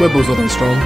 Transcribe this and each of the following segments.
Webble's not that strong.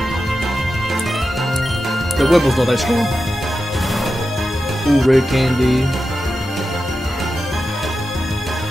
The Webble's not that strong. Ooh, red candy.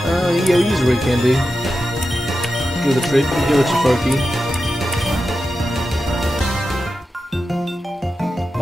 Uh, yeah, we use red candy. Give it a trick. Give it Chifoki.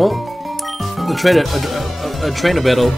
Oh, the trainer, a, a, a trainer battle.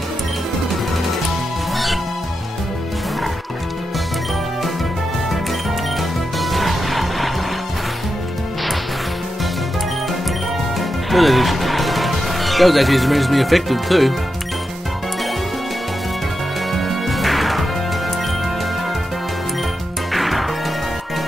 That was actually reasonably effective too.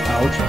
Ouch.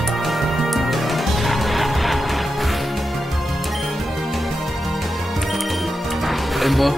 Ember.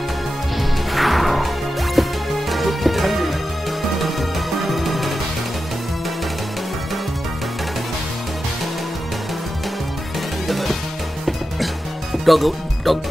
Doggo, dog,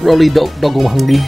Rolly dog, doggo hungry.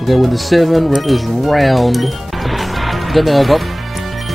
We go with the seven. We're at this round. I don't think I got.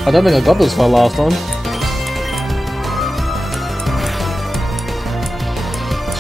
I don't think I got this far last time.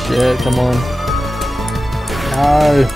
Shit! Come on. No.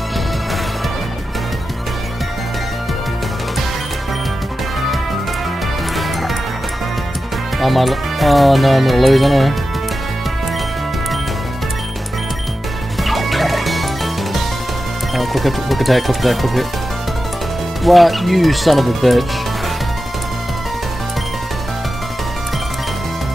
I might. Oh no! I'm gonna lose, I? Oh, quick, attack, quick attack, quick attack, quick attack. What, you son of a bitch.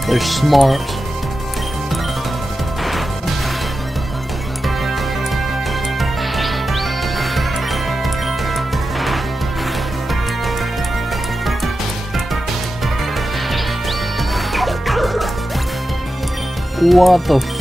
They're smart. What the f-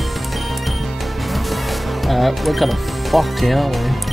Alright, we're kind of fucked aren't we?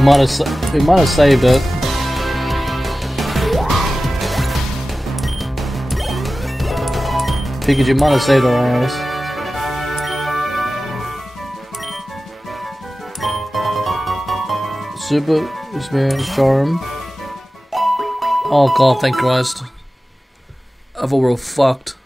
We might have we might have saved it. You might have saved our ass. Super experience charm. Oh god, thank Christ. I thought we were fucked.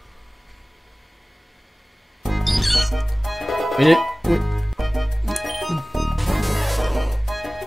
We need,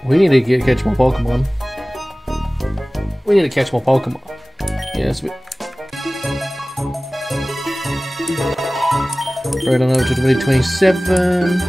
we, need to get, catch more Pokemon. We need to catch more Pokemon. Yes, we... Right on over to 2027.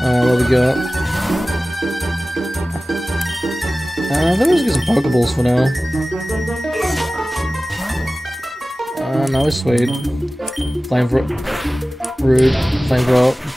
Uh, what we got? Uh, let me just get some Pokeballs for now. Uh, no, it's sweet. Flame rude. Flame for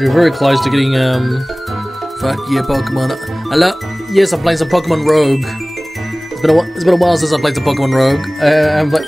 You're very close to getting um. Fuck yeah, Pokemon. Love. Yes, I'm playing some Pokemon Rogue. It's been a it's been a while since I played some Pokemon Rogue. Uh, I haven't play-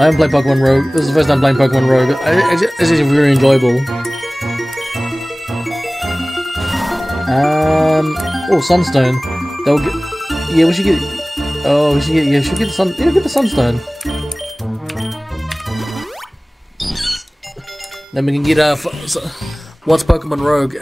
I haven't played Pokemon Rogue. This is the first time playing Pokemon Rogue. It's it's actually very enjoyable. Um. Oh, Sunstone. They'll get. Yeah, we should get. Oh, we should get. Yeah, we should get the sun. Yeah, get the Sunstone. Then we can get uh. What's Pokemon Rogue?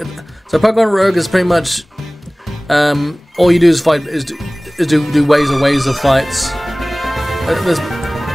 So Pokemon Rogue is pretty much. Um. All you do is fight. Is do, is do do ways and ways of fights. Uh, There's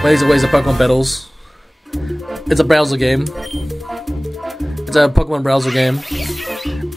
ways and ways of Pokemon battles. It's a browser game. It's a Pokemon browser game.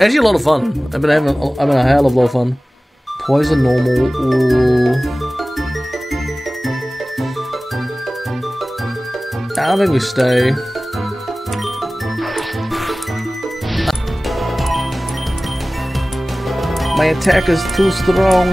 Actually, a lot of fun. I've been having, I've been a hell of a lot of fun. Poison normal. Ooh. I think we stay. My attack is too strong.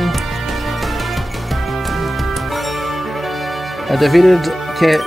I defeated Ka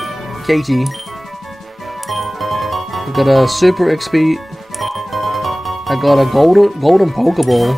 Katie. I got a super XP. I got a golden golden Pokeball.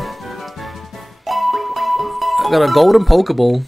I got a golden Pokeball.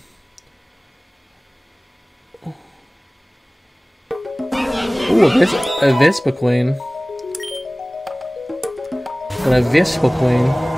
Ooh, a, Ves a Vespiquen. Got a Vespiquen.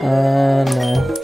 Uh, no.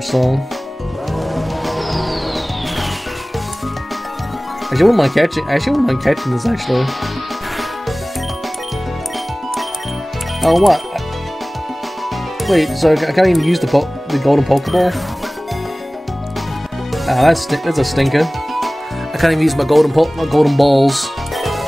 Song. Actually, wouldn't mind catching. Actually, wouldn't mind catching this actually. Oh what? Wait, so I can't even use the the golden Pokeball? Ah, that's that's a stinker. I can't even use my golden po my golden balls.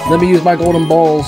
Let me use my golden balls.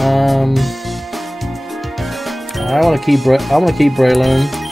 Um, I want to keep. Bra I want to keep Breloom.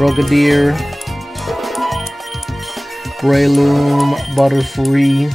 Frogadier, Breloom, Butterfree,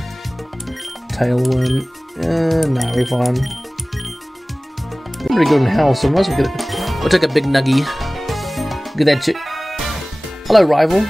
Tailwind. Eh, nah, fine. We're pretty good in health, so we get it. We'll take a big nuggy. Look at that chick. Hello, rival.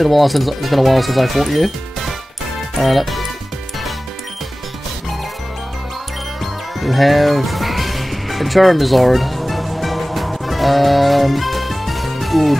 Been a while since it's been a while since I fought you. You have a Charizard. Um. Ooh.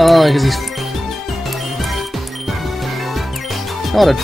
Oh, because he's not a.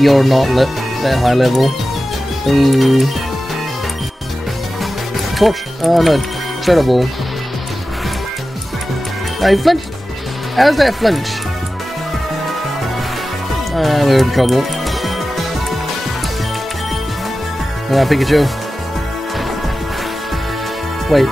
You're not that high level. Ooh. Torch. Oh no, Terrible. I flinch. How's that flinch? Ah, we're in trouble. Ah, Pikachu. Wait.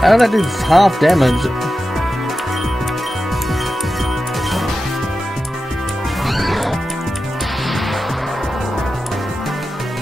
How did that do half damage?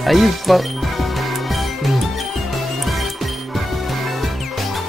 Are you fu-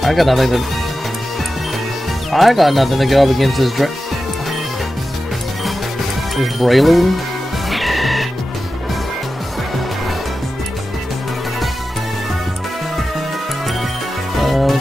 I got nothing to- I got nothing to go up against this dra- This Breloom? Uh.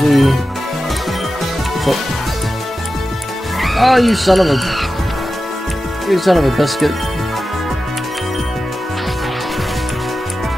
Oh, you son of a... You son of a biscuit.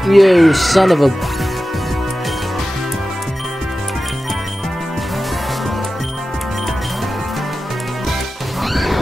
You son of a...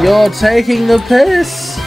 You're taking the piss!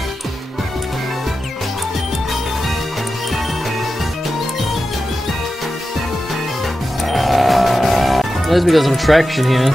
Uh, that's because of traction here.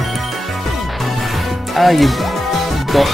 Ah, you got...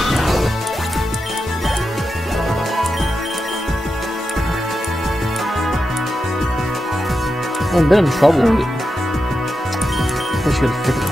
I'm been in trouble. I wish you could freaking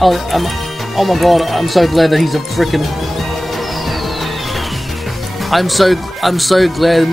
Oh, I'm. Oh my god! I'm so glad that he's a freaking. I'm so. I'm so glad.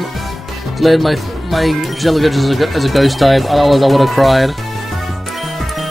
Glad my my Jellyfish is a, a ghost type. Otherwise, I would have cried.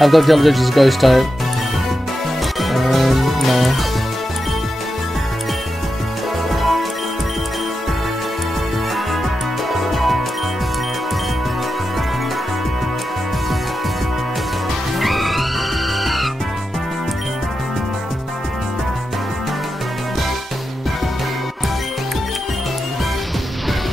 I've got Jellyfish as a ghost type. Um,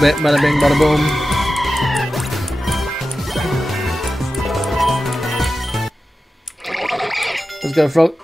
Bada bing, bada boom. Let's go, frog.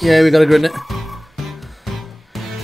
Yeah, we got a grid.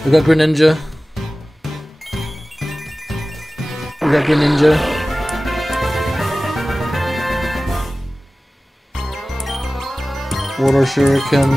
We got Greninja. We got Greninja. Water Shuriken.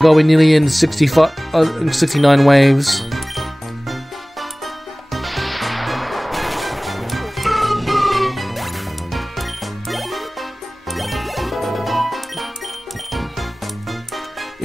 God, we're nearly in 65, uh, 69 waves.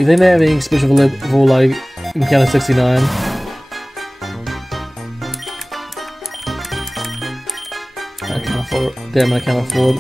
Think they have anything special for, for like Encounter 69? I can't afford Damn, I can't afford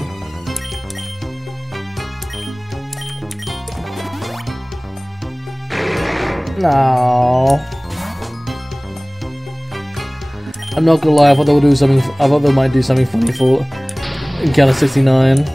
No. I'm not gonna lie, I thought they would do something. I thought they might do something funny for Encounter 69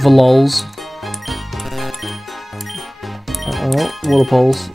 for lols. Water poles.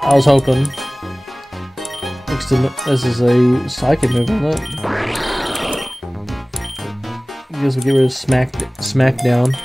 I was hoping. This is a psychic move, isn't it? I guess we get rid of Smack Smackdown.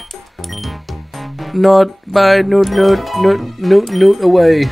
Not by Newt Newt Newt Newt Newt away.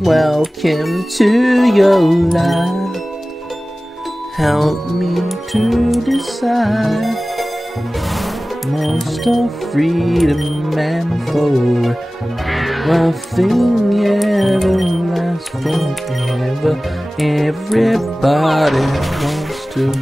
Welcome to your life. Help me to decide. Most of freedom and for one thing ever lasts forever. Everybody wants to.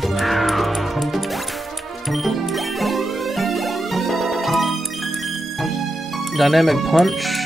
Dynamic punch.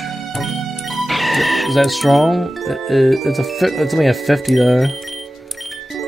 Is that strong? It's a it's only a 50 though.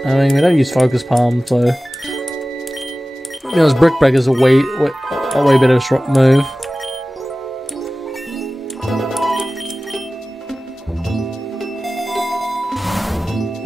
I mean, we don't use focus palm, so you know, this brick break is a way, way a way better move.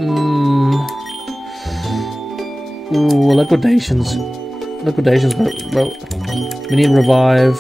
Mm. Ooh, liquidations, liquidations, but, but we need revive.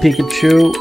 Pikachu.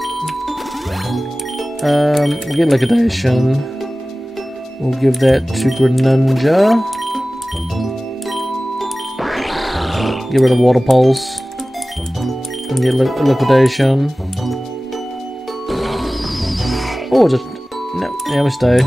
Um, we'll get Liquidation. We'll give that to Greninja. Get rid of Water Pulse. And get li Liquidation. Oh, just... No, yeah, we stay.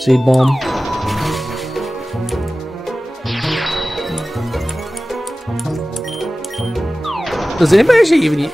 Seed Bomb. Does anybody actually even...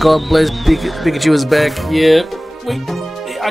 God bless Pikachu is back. Yeah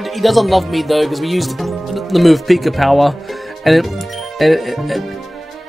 we, he doesn't love me though because we used the move Pika Power, and it and it,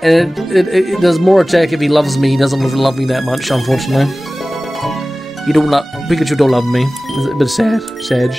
and it, it, it, does more attack if he loves me. He doesn't love me that much, unfortunately. You don't love Pikachu. Don't love me. It's a bit sad. Sad.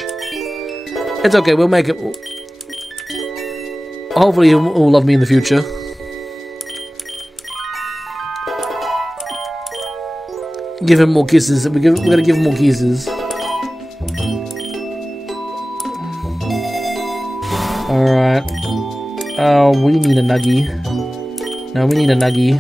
It's okay. We'll make it. Hopefully, he'll love me in the future. Give him more kisses. We're gonna give him more kisses. Alright. Oh, we need a nuggy. No, we need a nuggy.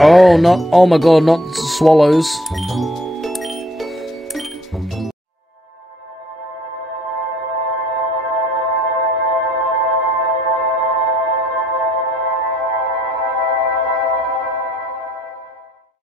Oh, not- oh my god, not swallows.